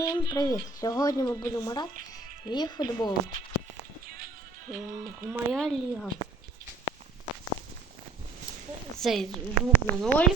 Всім привіт! Сьогодні ми будемо грати в футбол. Моя ліга. Цей звук на ноль.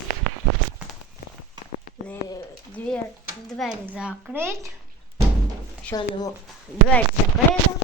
Дві, двері закрить. Що не мо- двері закриті.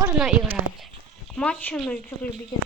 Можна грати. Матчі на любите.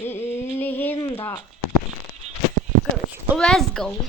Легенда. Короче, let's go.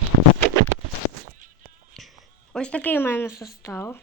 Ось такий у мене состав.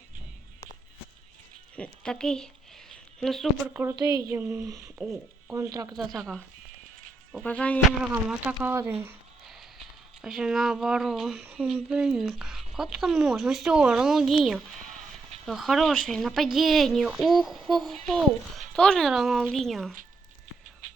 Такий не супер крутий у контракт атака. Указання ігрокам атака один. Ось наоборот. Блин, как там можно? Все, Роналдинho. Хороший, нападение. Ухо-хо. Тоже Роналдинho.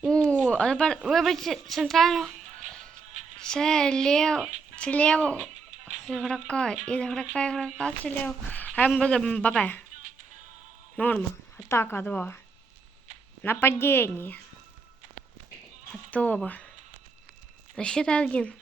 У, а тепер вибрати центрального. Це лев, це лево игрока. Из игрока игрока це лево. А ми буде Мбаппе. Норма. Атака 2. Нападение. Готово. Защита 1.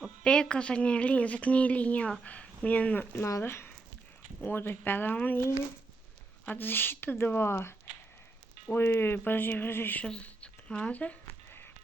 Опека задняя линия. Задняя линия мне на- надо. Вот опять линия. От защиты 2. Ой, подожди, подожди, что тут надо?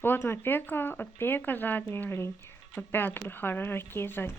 Вот опека, опека, задняя линия. Опять задняя.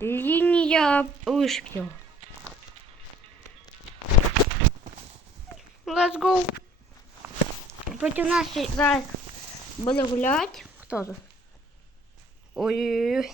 Линия вышпил. Let's go. Против нас зараз буде гулять. Хто тут? Ой-ой-ой.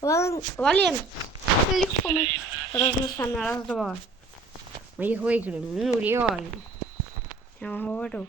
Вален, Вален. Легко мы разнесем на раз-два. Мы их выиграем. Ну, реально. Я вам говорю.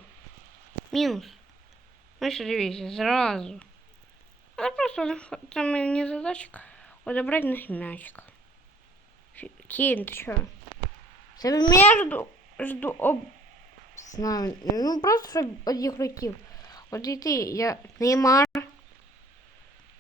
Минус. Ну що дивіться, зразу. Але просто у них там не задачка. Одобрать них м'ячик. Фі- Кін, ти що? Це между жду об... Знаю. Ну просто щоб од ігроків. От і ти, я. Неймар.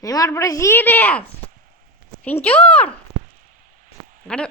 Неймар бразилець! Фінтюр! Гар...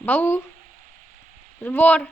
Бау. Збор.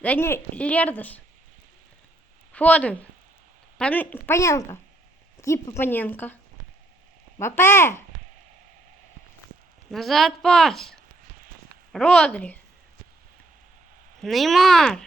Дані Лердес. Фоден. Пан... Паненко. Типа Паненко. Бапе. Назад пас. Родри. Неймар.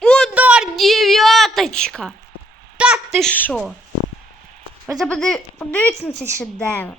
Удар дев'яточка. Та ти що? Ви це подив- подивіться на цей шедевр.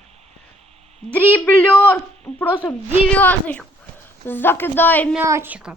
Дріблер просто в дев'яточку закидає м'ячика.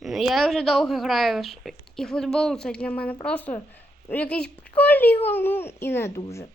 Я вже довго граю в- і футбол це для мене просто якийсь прикольний гол, ну і не дуже.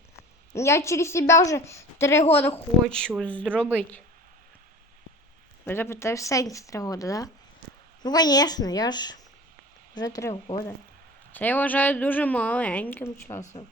Я через себе вже три роки хочу зробити. Ви запитаєте, сенс три роки, да? Ну, звісно, я ж вже три роки. Це я вважаю дуже маленьким часом.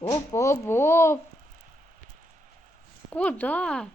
Оп-оп-оп. Куда?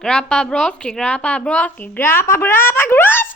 Грапа броски, грапа броски, грапа грапа броски!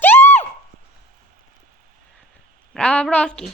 Грапа броски.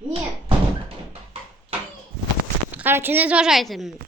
Нет. Короче, не зважайте мене.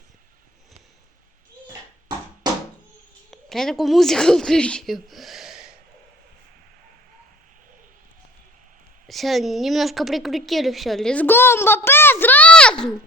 Я таку музику включив. Все, немножко прикрутили все. Let's go, МБП сразу!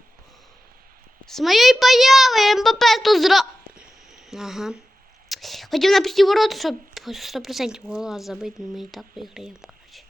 С моей появой МБП тут зра... Ага. Хотів на пусті ворота, щоб 100% гола забити, но ми і так виграємо, короче.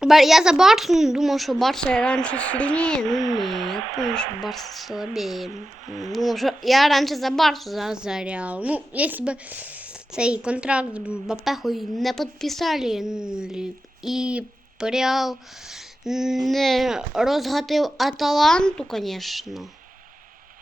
Бар- Я за Барсу думал, что Барса раньше сильнее. Ну не, я понял, что Барса слабее. Думал, что я раньше за Барсу за, за Реал. Ну, если бы цей контракт Бапеху не підписали і Реал не розгатив Аталанту, конечно,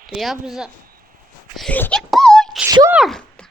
то я б за... Якого чорта?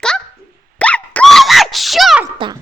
Как? Какого чорта?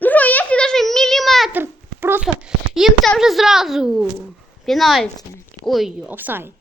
Ну що, якщо даже міліметр, просто їм це вже зразу пенальті. Ой, офсайд.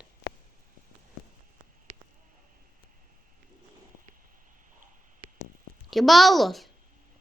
Kiballos.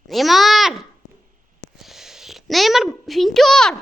Неймар! Неймар фінтер.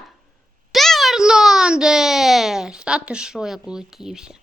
Тео Ернандес! Та ти що, як улетівся?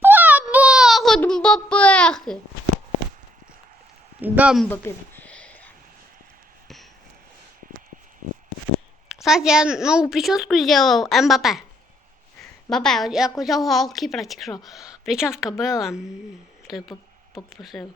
По Богу, Мбапехи! Кстати, я новую прическу сделал МБП. МБП, я взял голки практически. Прическа была, то я попросил.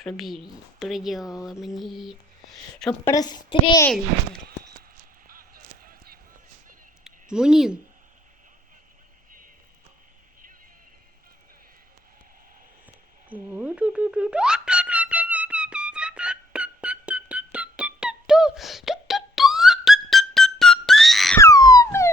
щоб її переділили мені її. Щоб перестріляли. Мунін.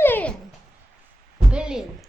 Блин. Блин.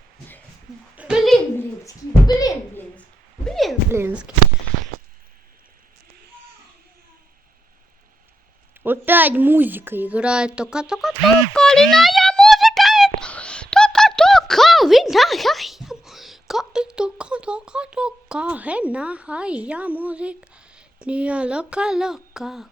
Блин, блинский. Блин, блинский. Блин, блинский. Опять музыка играет. Тока, тока, тока, линая музыка. Тока, тока, линая музыка. Тока, тока, тока, линая музыка. Не лока, лока.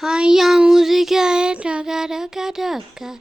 Ая музыка, это тока, тока, тока.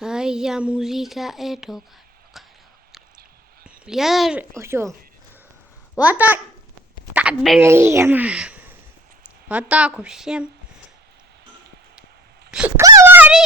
Ая музыка, это тока. Я даже... Все. Вот так. так, блин. Вот так всем.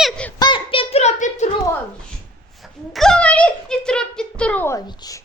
Говорит Петро Петрович. Говорит Петро Петрович.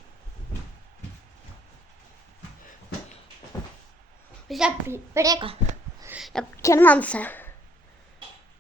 Взяв перека, як кернанце.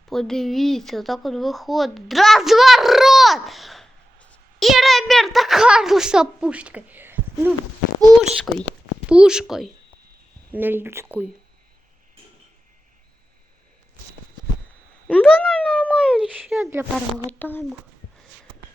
Подивіться, так от виходить. Розворот! І Роберта Карлоса пушкою. Ну, пушкою. Пушкою. Не людською. Ну, ну, нормально ще для першого тайму.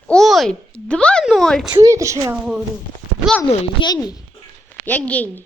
Ой, 2-0. Чуєте, що я говорю? 2-0. Геній. Я геній.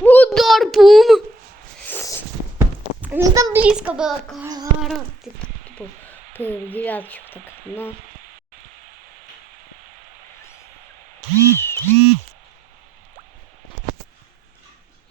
Удар, бум! Ну там близко было. Кара. Типа, типа, девяточек так. Но.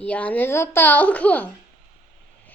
Я не заталкивал.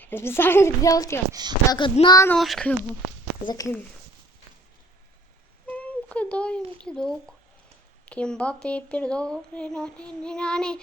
Я специально так делал типа, Так одна ножка его закинул. М, Кидаем кидок. Кимбапе пердо. Кимбапе!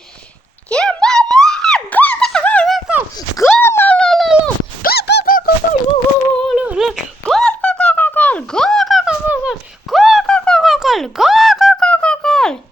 Гол! Гол!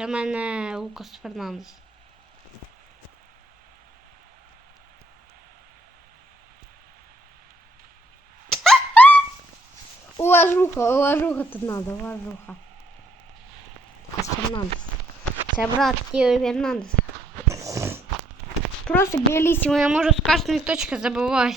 Це мене Лукас Фернандес. Уважуха, уважуха тут надо, уважуха. Лукас Фернандес. Це брат Тіо Фернандеса. Просто белíssimo, я можу з кожної точки забивати.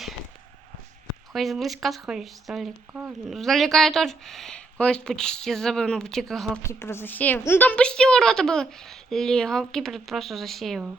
Хоч зблизька, хоч здалека. Ну, здалека я теж колись почти забив, ну тільки голкіпер засіяв. Ну там почти ворота були. Лі, голкіпер просто засіяв.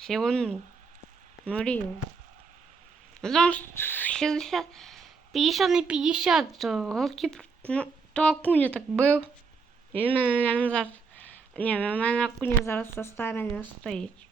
Сіванув. Ну рів. Ну там 60, 50 на 50, то голкіпер, ну, то Акуня так бив. Він мене, наверное, зараз... Ні, в мене Акуня зараз со сторони не стоїть.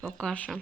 Поки що.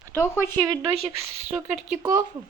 Хто хоче відосик з Сукертікофу?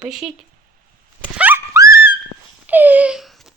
Пишіть.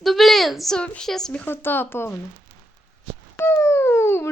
Ну блін, це вообще сміхота повна.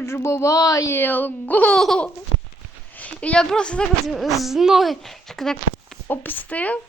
Джубоває, гол. І я просто так з, з ноги так опустив.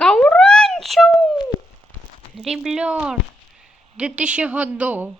Кауранчу! Гриблер. 2000 годов.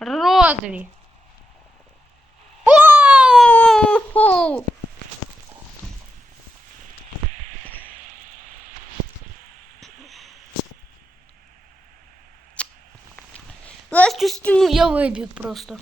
Розві. Оу! Ластю стіну я вибіг просто.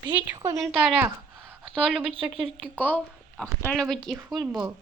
Пишіть в коментарях, хто любить сокіркіков а хто любить і футбол.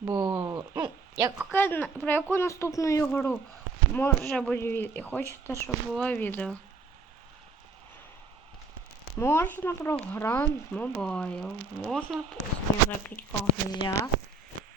Бо, ну, яка, про яку наступну ігру може бути. І хочете, щоб було відео. Можна про Grand Mobile, можна кількох нельзя.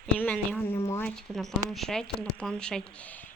І в мене його немає, тільки на планшеті, на планшеті.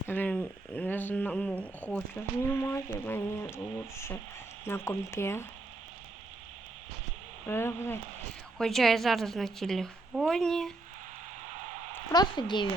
Я не, не знаю, хочу знімати, мені лучше на компі. Хоча я зараз на телефоні. Просто 9.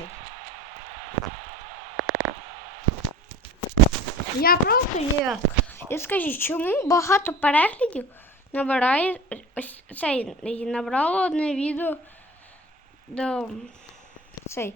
Я просто 9. І скажіть, чому багато переглядів набирає ось цей набрало одне відео до цей.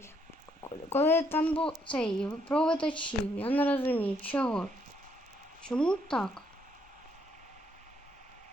Коли там був цей про витачів, я не розумію чого. Чому так?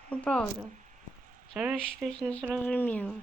Ну правда. Ж щось не зрозуміло.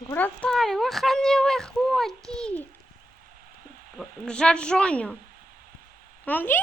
Вратарь, вихани виході. Жаржоню. А где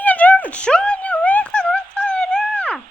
Жаржоню? Выход вратаря!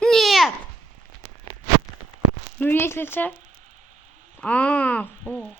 Нет! Ну если це... А, фу.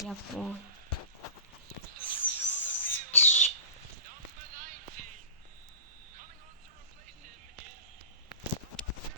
Я понял.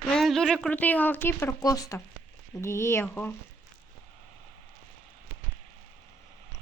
У мене дуже крутий голкіпер Коста. Дієго.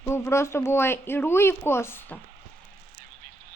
Ну просто буває і Руї Коста.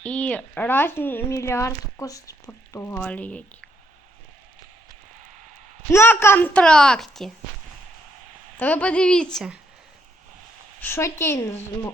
І раз мільярд Кост з Португалії. На контракті. Та ви подивіться. Що Кейн змог?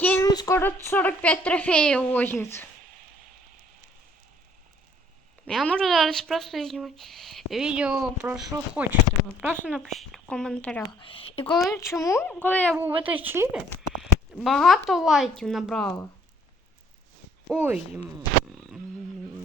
Кейн скоро 45 трофеїв возьмет. Я можу зараз просто знімати відео про що хочете. Ви просто напишіть в коментарях. І коли чому, коли я був в этой чилі, багато лайків набрало. Ой,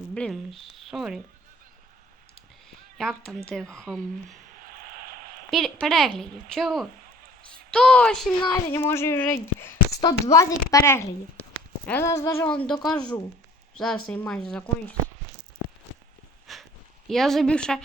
блін, сорі. Як там тих ем, переглядів? Чого? 117, може вже 120 переглядів. Я зараз навіть вам докажу. Зараз цей матч закінчиться. Я забив ще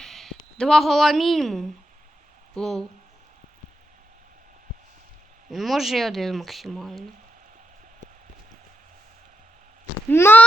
два гола мінімум. Лол. Може і один максимально. На!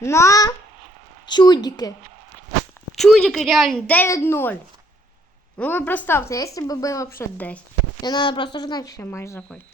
На! Чудики! Чудики реально 9-0. Ну ви представте, если бы было вообще 10. Мне надо просто знать, что я матч закончить.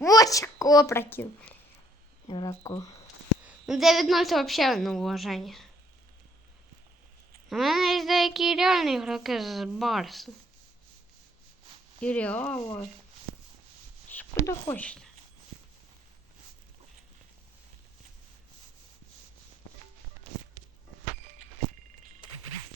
Очко прокинул. Дураку. Ну 9-0 это вообще на уважение. У мене є деякі реальні ігроки з Барса. І Реала. Куди хочете.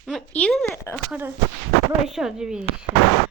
Ну, ігри хорошо, дивіться.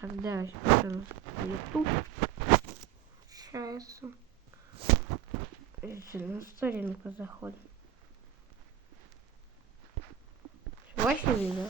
Так, де ось Ютуб. Сейчас. На сторінку заходимо. Ось відео.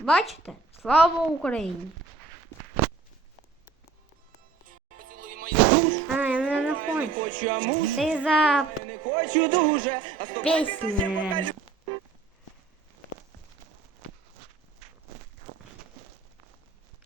Бачите? Слава Україні! А, я не хочу Ти за не хочу дуже, а пісня.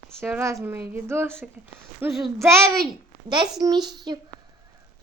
Все разні мої відосики. Ну, 9-10 місяців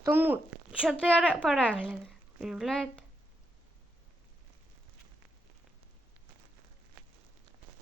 тому 4 перегляди. Уявляєте?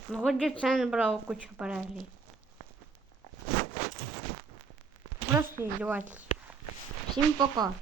годі це не брало кучу переглядів. Просто издевательство. Всім пока.